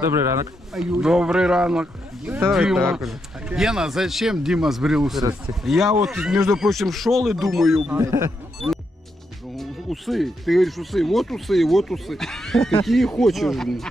Добрий ранок. Добрий ранок. Давай Дима. так уже. Гена, зачем Дима сбрил усы? Здравствуйте. Я вот, между прочим, шел и думаю, блин, ну, усы. Ты говоришь усы, вот усы, вот усы. Какие хочешь. блин.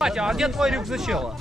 Батя, а где твой рюкзачело?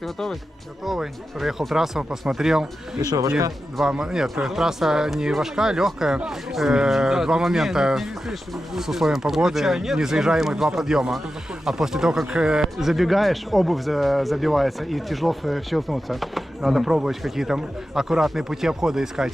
Ти готовий? Готовый. Проехал трассу, посмотрел. І що, важка? И два, нет, э, трасса не важка, легкая. Э, два момента с условием погоды, незаезжаемых два подъема. А после того, как э, забегаешь, обувь за- забивается и тяжело э, щелкнуться. Надо пробовать какие-то аккуратные пути обхода искать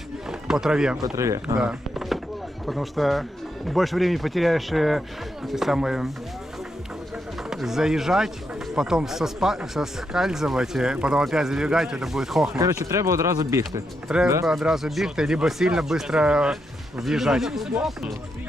по траве. По траві. Да. Потому что больше времени потеряешь э, эти самые заезжать, потом соспа- соскальзывать, э, потом опять забегать, это будет хохма. Коротше, треба одразу бігти. Треба одразу бігти, либо сильно быстро въезжать.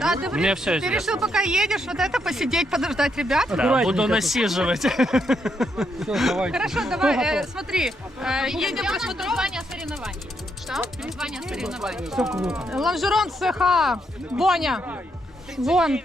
Да, ты, Мне ты всё известно. решил, пока едешь, вот это посидеть, подождать ребят? Да, буду насиживать. Хорошо, давай, э, смотри, э, едем просмотрим. Название соревнований. Название соревнований. Лонжерон СХ, Боня, вон,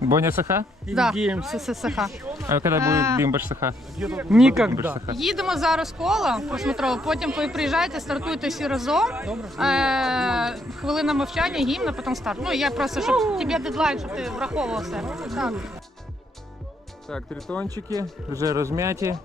Боня СХ? да, ССХ. А коли буде Бімбаш СХ? Никогда. Їдемо зараз коло просмотрово, потім ви приїжджаєте, стартуєте всі разом. Е, хвилина мовчання, гімн, а потім старт. Ну, я просто, щоб тебе дедлайн, щоб ти враховував все. Так. Так, тритончики вже розм'яті.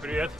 Привет.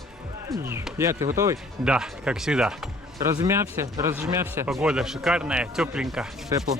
Як ти готовий? Да, как всегда. Розм'явся, розжмявся. Погода шикарная, тепленько. Тепло.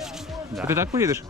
Да. Ти так поїдеш?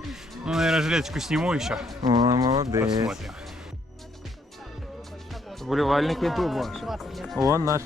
Ну, наверное, жилеточку сниму еще. О, молодець. Посмотрим. Вболівальники. О, наші.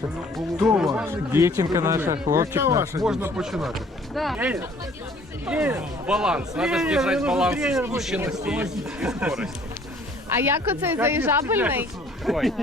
Дівчинка наша, хлопчик наш. Можна починати. Баланс. Надо сдержать баланс спущенности и скорости. А як оцей заїжджабельний? Ой.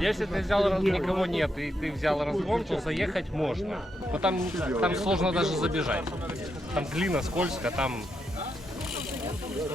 если ты взял раз- никого нет и ты взял разгон, то заехать можно. Но там, там сложно даже забежать. Там глина, скользко, там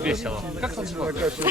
весело. Как это называется?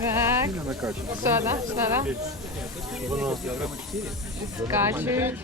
Так. Все, да? Все, да? Скачують.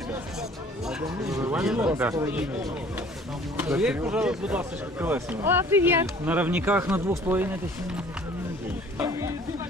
О, привіт. На равниках на двух с половиной тысяч.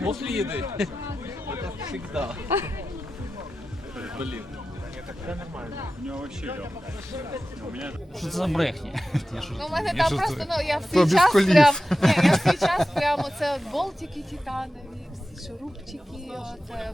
После еды. Всегда. Блин. Что это за брехня? Ну, у мене там просто, ну, я в свій час прям, ні, я в свій час прям оце болтики титанові, всі шурупчики,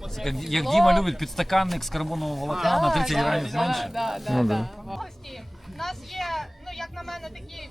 оце. Як Дима любит підстаканник з карбонового волокна на 30 грамів менше. Да, да, да. Гості, у нас є, ну як на мене, такі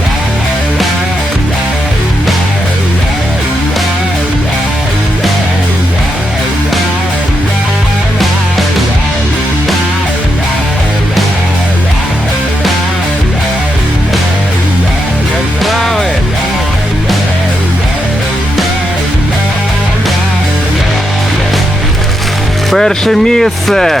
Перше місце.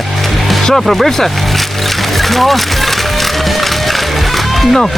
Що, пробився? Ну. Ну.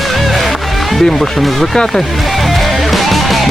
Бімбошу не звикати.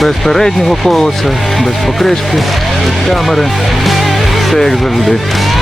Без переднього колеса, без покришки, без камери. Все як завжди.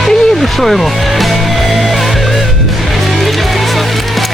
І їде, що йому?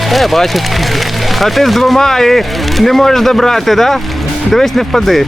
Та я бачу. А ти з двома і не можеш добрати, да? Дивись, не впади.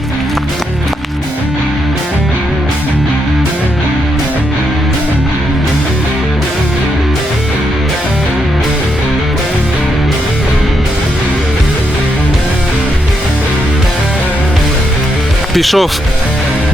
Пішов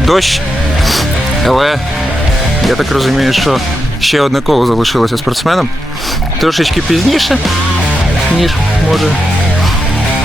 дощ, але я так розумію, що ще одне коло залишилося спортсменом. Трошечки пізніше, ніж може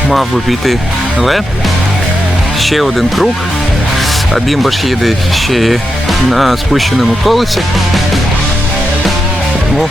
мав би піти. Але ще один круг, а Бімбаш їде ще на спущеному колесі. Тому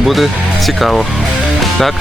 буде цікаво. Так?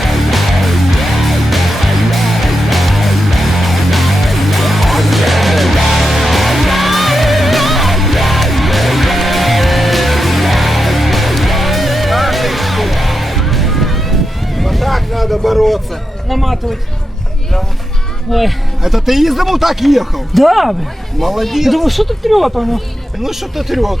Это ты из дому так ехал? да, блин. Молодец. Думаю, что тут трет оно? Ну что-то трет.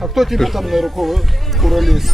А кто тебе там на руку куролез?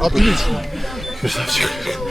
Отлично.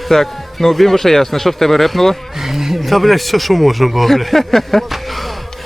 Так, ну у Бімбаша ясно, що в тебе репнуло? Да, блядь, все, что можно было, блядь.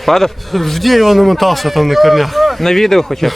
Падав? В дерево намотался там на корнях. На відео хоча б.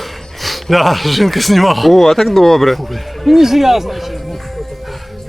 Да, Жинка снимал. О, а так добре. Ну, не зря, значить.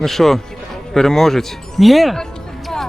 Ну що, переможець? Ні.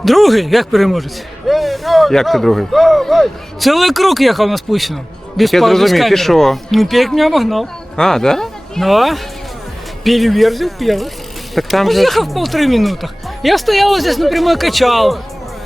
Другий, як переможець? Як ти другий? Цілий круг їхав на спущеному. Без Я паузи з зрозумів, ти камери. що? Ну, Пек меня обогнал. А, да? Да. Переверзил первый. Так там же. Уехал в полторы минуты. Я стоял вот здесь напрямую качал.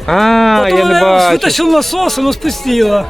А, Потом я не я бачу. вытащил насос, оно спустило.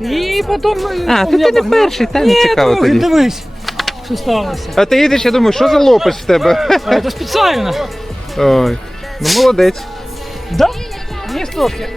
И потом... э, А, он то меня ти не обогнал. перший, та не Ні, цікаво другий, тоді. дивись, що сталося. А ти їдеш, я думаю, що за лопасть в тебе? А це спеціально. Ой. Ну молодець. Да? Не стопки.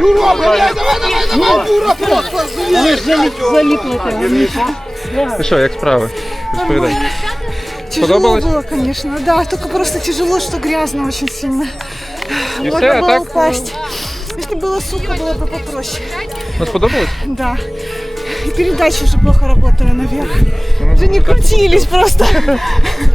Юра, блядь, давай, давай, давай. Ти що, як справи? Розповідай. Тяжело Сподобалось? было, конечно, да, только просто тяжело, что грязно очень сильно. І Можно все, а было так? упасть. Если было сухо, было бы попроще. Ну сподобалось? Да. И передачи уже плохо работали наверх. Уже не крутились просто.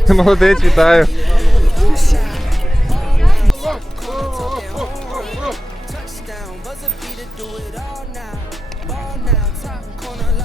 Ти молодець, вітаю.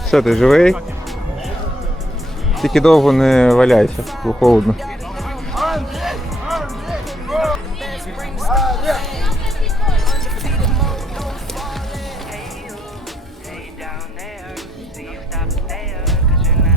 Що ти живий? Тільки довго не валяйся, бо холодно.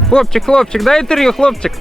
Хлопчик, хлопчик, дай інтерв'ю, хлопчик.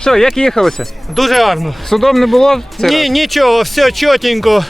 Що, як їхалося? Дуже гарно. Судом не було? Це Ні, нічого, все чотенько.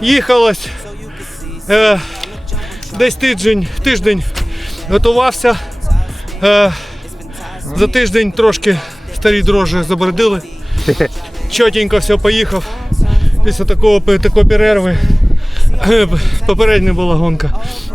Їхалось. Е, десь тиждень, тиждень готувався. Е, за тиждень трошки старі дрожжі забордили. Чотенько все поїхав. Після такого, такої перерви. е, Попередня була гонка.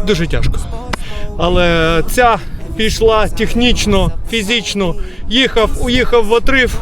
Дуже тяжко. Але ця пішла технічно, фізично. Їхав, уїхав в отрив.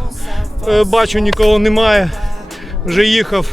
Е, Бачу, нікого немає. Вже їхав.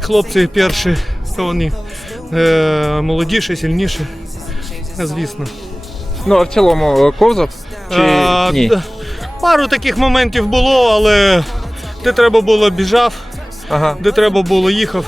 Хлопці перші, то вони е, молодіші, сильніші. Е, Звісно. Ну, а в цілому е, ковзав? Чи А, ні? Пару таких моментів було, але де треба було біжав, Ага. де треба було їхав.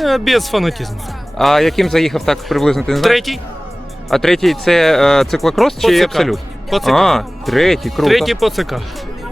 Е, Без фанатізму. А яким заїхав так приблизно, ти не знаєш? Третій. А третій це е, циклокрос По чи ЦК. абсолют? По ЦК. А, третій, круто. Третій по ЦК.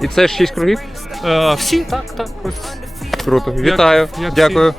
І це ж шість кругів? Е, всі? Так, так. Круто. Вітаю. як Дякую.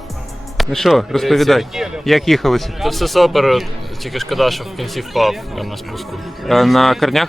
Ну що, розповідай, як їхалося? Та все супер, тільки шкода, що в кінці впав на спуску. Е, На корнях?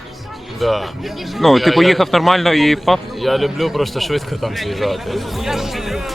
Да. Ну, Я- ти я- поїхав нормально і впав? Я люблю просто швидко там з'їжджати.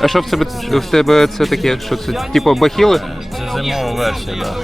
А що в тебе в тебе це таке? Що це? Типу бахіли? Це зимова версія, так.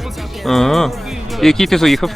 Ага. Який ти заїхав?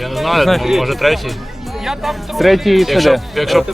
Я не знаю, ну, може третій. Третій це Якщо, де? якщо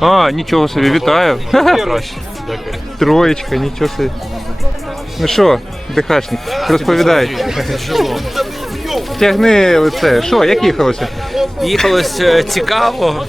А, нічого собі, вітаю. краще. Дякую. Троєчка, нічого собі. Ну що, дихашник, розповідай. Тягни лице. Що, як їхалося? Їхалось е, цікаво.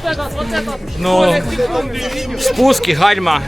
Ну, спуски, гальма.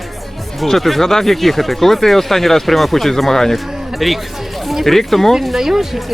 Що ти згадав, як їхати? Коли ти останній раз приймав участь в змаганнях? Рік. Рік тому?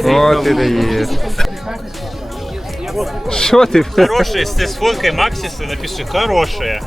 О, ти даєш. Що ти? Хорошие, если ты с Максиса напиши хорошие.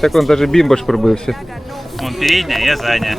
Так он даже бімбаш пробився. Он передняя, я задняя.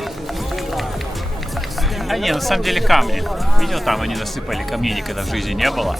А не, на самом деле камни. Видел, там они насыпали камней, никогда в жизни не было.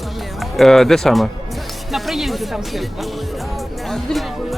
Е, де саме? На проїзді там сверху.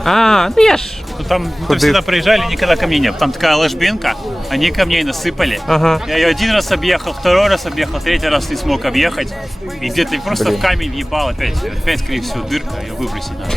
А, ну я ж. Ну там мы Куда? всегда проезжали, никогда камней не было. Там такая ложбинка, они камней насыпали. Ага. Я ее один раз объехал, второй раз объехал, третий раз не смог объехать. И где-то просто Блин. в камень въебал опять. Опять, скорее всего, дырка, ее выбросить надо.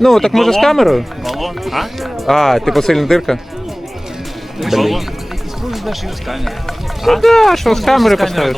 Ну, так може з балон? камерою? Баллон, а? А, типу сильна дирка? Баллон? Ну да, що з камери поставиш?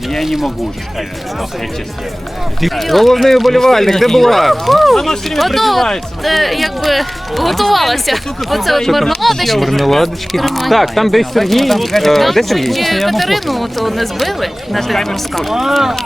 Я не могу уже с камерой, я честно. Головний уболівальник, де була? Она все время пробивается. Е, якби готувалася. Оце от мармеладочки. Мармеладочки. Так, там десь Сергій. Е, де Сергій? Катерину то не збили на тих морсках.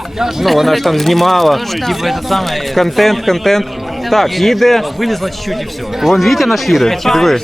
Ну, вона ж там знімала. Типа этот самый... Контент, контент. Так, їде. Вылезла чуть-чуть и все. Вон Вітя наш їде. Диви.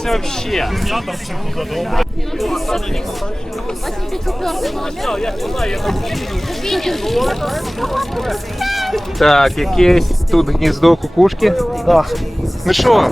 Так, якесь тут гніздо кукушки. Ну що,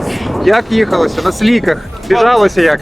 як їхалося? На сліках? Біжалося як?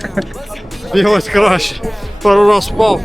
Бігалось краще. Пару раз впав.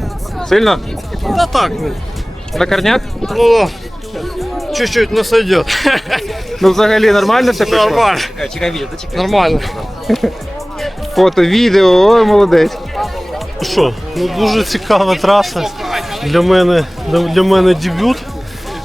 Сильно? Та так, ну, На корняк? ну да. Чуть-чуть не сойдет. Ну взагалі нормально все пішло? Нормально. Нормально. Фото, відео, ой, молодець. Що, ну дуже цікава траса. Для мене, для мене дебют.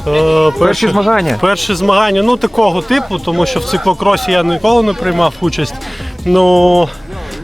Е, Перші змагання. Перші змагання, ну такого типу, тому що в циклокросі я ніколи не приймав участь. Ну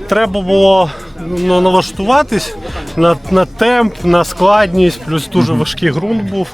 треба було ну, налаштуватись на, на темп, на складність, плюс дуже важкий ґрунт був.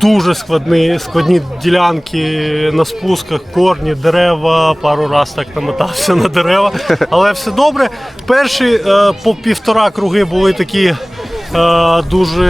Дуже складні, складні ділянки на спусках, корні, дерева. Пару раз так намотався на дерева. Але все добре. Перші е, по півтора круги були такі е, дуже,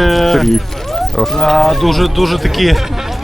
е, дуже, дуже такі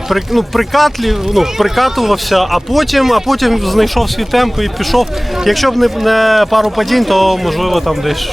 при, ну, прикатлі, ну, прикатувався, а потім, а потім знайшов свій темп і пішов. Якщо б не, не пару падінь, то можливо там десь.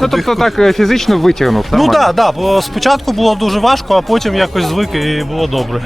Ну тобто так е, фізично витягнув. Ну нормально. так, да, бо спочатку було дуже важко, а потім якось звик і було добре.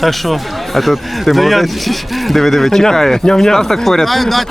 Так що. А тут ти Та я- молодець. Диви, диви, чекає. Ням-ням. Став так поряд.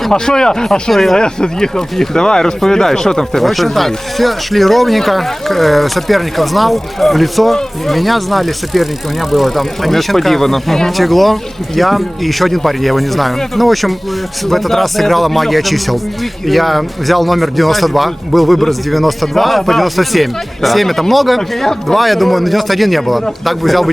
А що я? А що я? Я тут їхав, їхав. Давай, розповідай, що там в тебе? В общем Що так, все шли ровненько, к- э, соперников знал в лицо, меня знали соперники, у меня было там Несподівано. Онищенко, Тегло, я и еще один парень, я его не знаю. Ну, в общем, с- в этот раз сыграла магия чисел. Я взял номер 92, был выбор с 92 по 97. 7 это много, 2, я думаю, на 91 не было. Так бы взял бы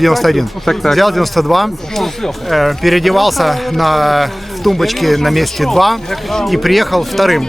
91. Взял 92, э, переодевался на в тумбочке на месте 2 и приехал вторым.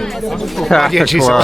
Магия чисел.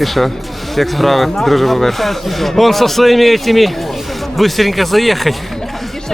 І що? Як справи, друже? Он со своими этими быстренько заехать.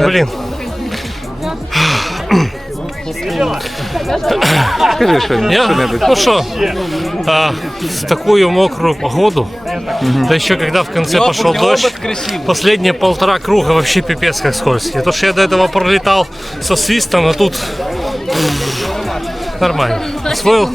Блин. Скажи що, Я, що-небудь. ну что, а, в такую мокрую погоду, да еще когда в конце пошел дождь, последние полтора круга вообще пипец как скользкие. То, что я до этого пролетал со свистом, а тут нормально. Освоил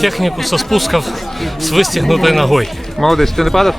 технику со спусков с выстегнутой ногой. Молодець, ти не падав?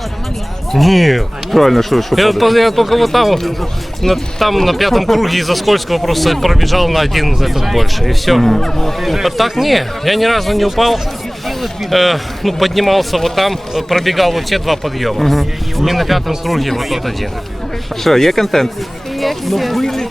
Не, Правильно, що, що я, падав? я только вот там, вот, на, там на пятом круге из-за скользкого просто пробежал на один этот больше и все. А так не, я ни разу не упал. Э, ну, поднимался вот там, э, пробегал вот те два подъема. И на пятом круге вот тот один. Що, є контент?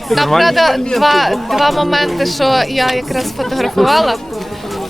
Там, правда, два, два моменти, що я якраз фотографувала.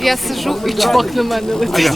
Я сижу і чувак на мене летить.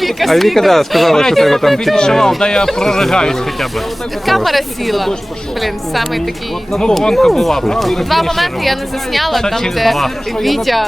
Віка А Віка, да, сказала, що тебе там переживал, да я прорыгаюсь хотя бы. Камера сіла. Блін, самий такий. Ну, гонка была. бы. Два моменти я не засняла, там через де два. Вітя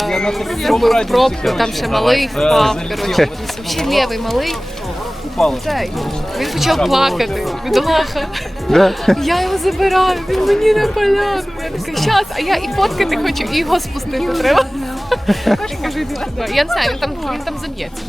зробив пробку, там ще малий впав. Коротше, взагалі лівий малий. Цей. Він почав плакати. Бідолаха. Да? Я його забираю, він мені не поляну. Я така, щас, а я і фоткати хочу, і його спустити треба. Я не знаю, він там, він там заб'ється.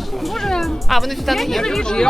А, вони туди не є.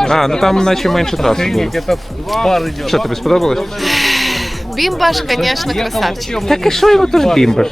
А, ну там наче менше траси було. Що, тобі сподобалось? Бімбаш, звісно, красавчик. Так і що його теж бімбаш?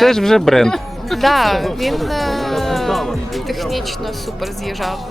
Це ж вже бренд. Так, він е, технічно супер з'їжджав.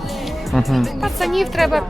Пацанів треба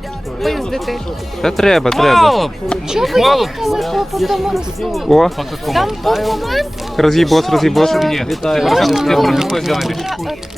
поїздити. Та треба, треба. Мало. Чого ви Мало. їхали по, по тому рослу? О, Там був момент роз'їбос, роз'їбос. Нет, ты про, ты про какой говоришь?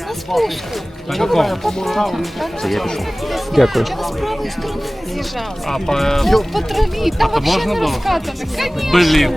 на спушку. На каком? Дякую. Чого з правої сторони з'їжджав? А, по... Ну, по траві, там А то взагалі можна не було? розкатано. Конечно. Блин.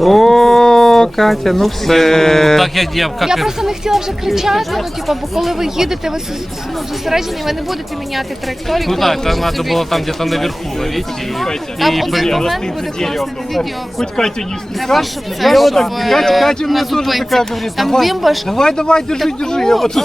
О, Катя, ну все. Так я, я как Я это- просто не хотіла вже кричати, ну типа, бо коли ви їдете, ви зос- ну, зосереджені, ви не будете міняти траєкторію. Ну коли да, ви это вже надо собі- было там где-то наверху ловить и, Там и один блин. момент буде класне відео. Хоть Катю не Треба, щоб це щоб, е, Катя, Катя на мне тоже зупинці. такая говорит, Там давай, бімбаш давай, давай, держи, держи. Я вот тут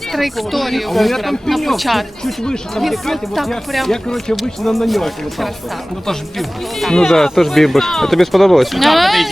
з траєкторію вибрав на початку. Чуть выше, там Він где Катя, вот так я, прям я, короче, обычно на нем. красава. Ну тоже бим. Ну да, теж бімбиш. А тобі сподобалось?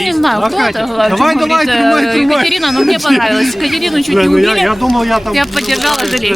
не знаю, кто это. Давай, давай, тримай, тримай. Екатерина, но мне понравилось. Екатерину чуть Бля, не ну я, убили. я думал, я там... Я поддержала жалей.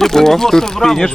О, тут фініш.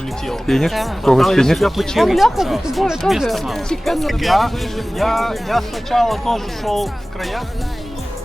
Финиш. Когось фініш. Я? Льоха за тобою тоже чеканув. Я, я, я спочатку теж йшов в краях.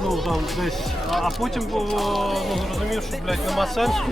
ну там десь, а, потім було, ну, зрозумів, що, блядь, нема сенсу.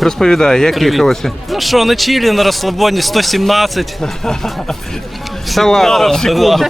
Розповідай, як їхалося? Ну що, на чилі, на розслабоні 117. Салат. Ми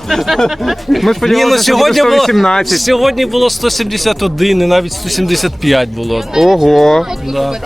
Ні, ну сподівалися, що сьогодні буде було, 118. сьогодні було 171 і навіть 175 було. Ого.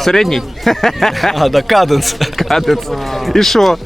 Середній? А, да, каденс. Кадець. І що?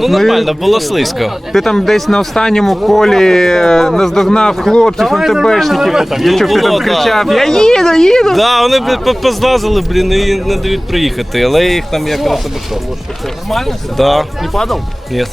Ну нормально, було слизько. Ти там десь на останньому колі е, наздогнав хлопців МТБшників. Я чув, ти там було, да. кричав, я їду, їду. Да, вони по- позлазили, блін, і не дають приїхати, але я їх там якраз обійшов. Нормально? Да. Не падав? Ні.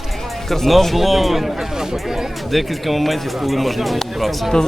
Ну, було декілька моментів, коли можна було вбратися.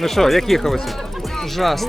Ну що, як їхалося? Ужасно.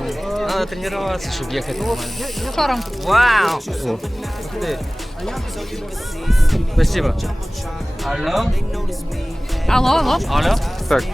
Надо тренироваться, чтобы ехать нормально. Сором. Вау! Ух ты. Спасибо. Алло? Алло, алло. Алло? Так,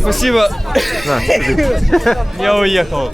Спасибо. на. Я уехал.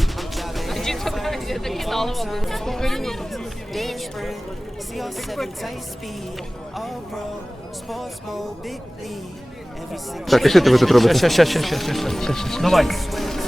see all seven tight speed. All pro, sports mode, big league. Every single Так, пішли ви тут робите. Ща, ща, Сейчас, сейчас, сейчас, сейчас, ща. Давай.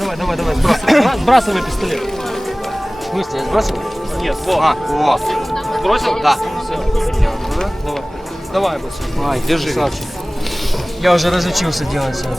Давай, давай, давай, сбрасывай. Сбрасывай пистолет. В смысле, я сбросил? Нет, вот. А, вот. Сбросил? Да. Давай. Давай, босс. Ай, держи. славчик. Я уже разучился делать это.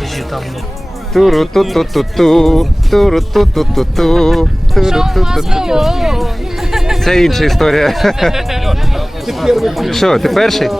Держи там. Ну. Туру-ту-ту-ту-ту, туру-ту-ту-ту-ту. Це інша історія. Що, ти перший?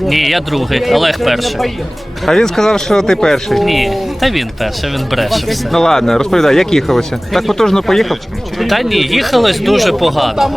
Ні, я другий, Олег перший. А він сказав, що ти перший. Ні, та він перший, він бреше все. Ну ладно, розповідай, як їхалося? Так потужно поїхав? Та ні, їхалось дуже погано.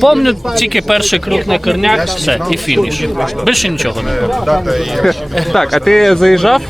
Помню тільки перший круг на корняк, все, і фініш. Більше нічого не було. Так, а ти заїжджав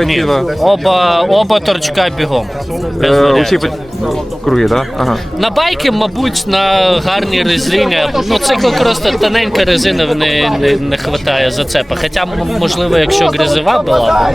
е, Ні, оба, оба торчка бігом. Без Е, варіантів. Усі по- круги, так? Ага. На байки, мабуть, на гарній резині. Ну, циклокрос то тоненька резина не, не, не хватає зацепа. Хоча, можливо, якщо грязева була.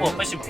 О, спасибо.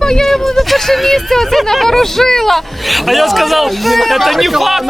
Ну, я йому за перше місце оце наворожила. А я сказал, это не факт.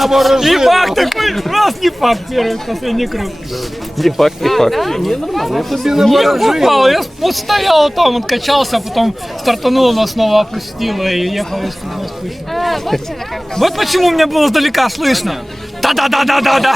Не факт такой. Раз не факт. Первый, последний круг. Не факт, не факт. Не попал. Я вот стоял там, он качался, а потом стартанул, но снова опустило и ехал из круга спустя. А, вот тебе как. Вот почему мне было сдалека слышно. Да-да-да-да-да-да.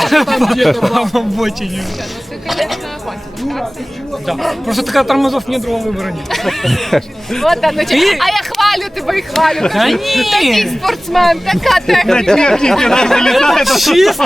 В обочине. Ты, конечно, хватит. Да. Просто такая тормозов нет, другого выбора нет. Вот да, ну, чи- А я хвалю тебе і хвалю. Та Кажу, ні. Такий спортсмен, така техніка. Чисто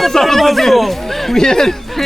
из тормозов.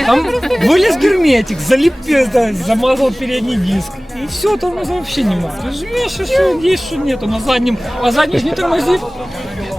Там вылез герметик, залип, это, замазал передний диск. И все, тормоза вообще нема. Ты жмешь, и что есть, что нету. На заднем, а задний ж не тормозит,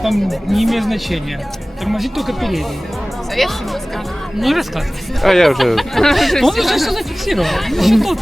там не имеет значения. Тормозит только передний. Советский сказать? Ну, рассказывай. А я уже... Он уже все зафиксировал. Ну, тут.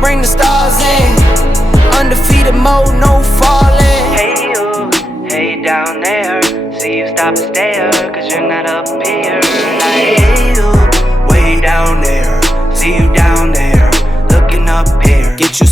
Bring the stars in. Undefeated mode, no falling. Hey you, hey down there. See you stop and stare, cause you're not up here.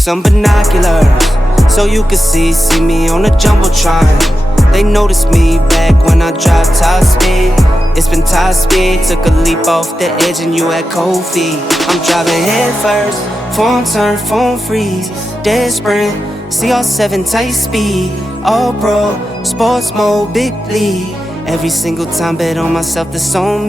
Some binoculars so you can see, see me on the jumbotron. They noticed me back when I dropped top speed. It's been top speed, took a leap off the edge and you had cold feet. I'm driving head first, phone turn, phone freeze, dead sprint. See all seven tight speed, all pro, sports mode, big league. Every single time bet on myself, that's on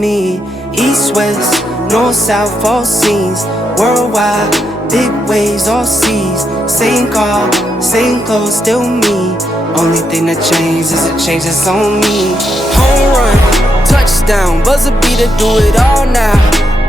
me. East, west, north, south, all scenes, worldwide. Big waves, all seas. Same car, same clothes, still me. Only thing that changed is a change that's on me. Home run, touchdown, buzzer beater, do it all now.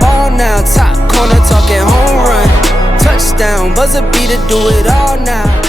Ball now, top corner talking home run. Touchdown, buzzer beater, do it all now.